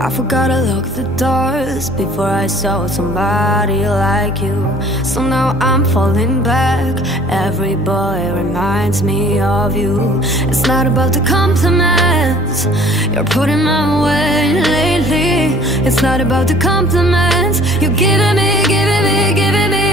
I forgot to lock the doors before I saw somebody like you. So now I'm falling back. Every boy reminds me of you. It's not about the compliments you're putting my way lately. It's not about the compliments you're giving me, giving me, giving me.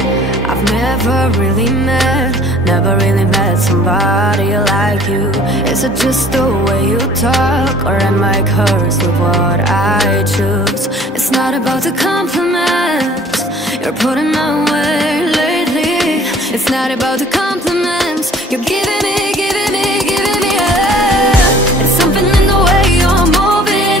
I've never really met, never really met somebody like you. Is it just the way you talk, or am I cursed with what I choose? It's not about the compliments you're putting my way lately. It's not about the compliments you're giving me, giving me, giving me. Yeah. It's something in the way you're moving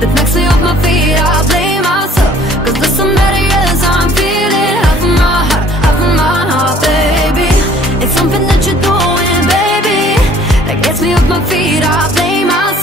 that knocks me off my feet. I blame myself, cause there's somebody else I'm feeling. Half of my heart, half of my heart, baby. It's something that you're doing, baby, that gets me off my feet. I blame myself,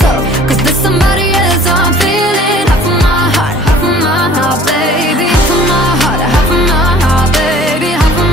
cause there's somebody else I'm feeling. Half of my heart, half of my heart, baby. Half of my heart, half of my heart, baby. Half of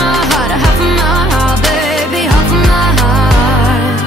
my heart, half of my heart, baby. Half of my heart.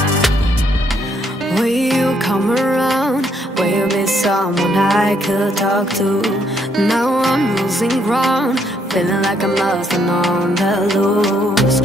Will you come around? Will you be someone I could talk to? Now I'm losing ground, feeling like I'm lost and on the loose.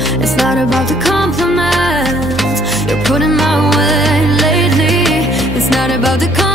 About the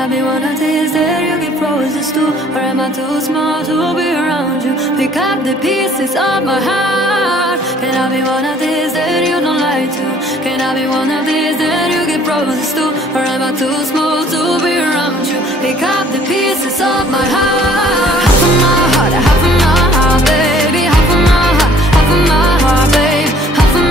I be one of these that you give roses to? Or am I too small to be around you? Pick up the pieces of my heart. Can I be one of these that you don't like to? Can I be one of these